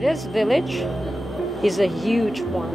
This village is a huge one.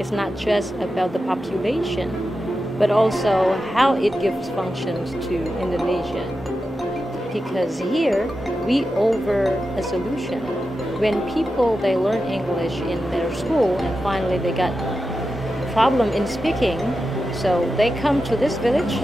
It's not just about the population, but also how it gives functions to Indonesia. Because here we offer a solution. When people they learn English in their school and finally they got problem in speaking, so they come to this village.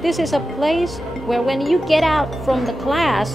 This is a place where when you get out from the class,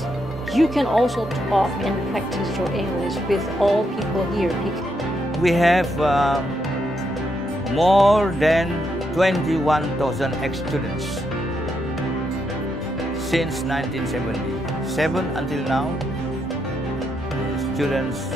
you can also talk and practice your English with all people here. We have uh, more than 21,000 ex-students since 1977 until now. Students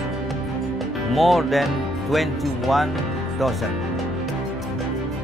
more than 21,000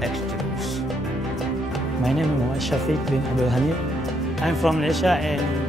ex-students. My name is Muhammad Shafiq bin Abdul Hamid. I'm from Malaysia and we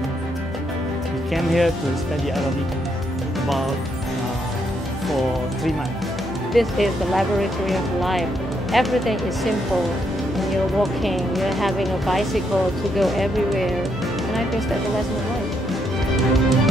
came here to study Arabic about uh, for three months. This is the laboratory of life. Everything is simple. You're walking, you're having a bicycle to go everywhere. And I think that's the lesson of life.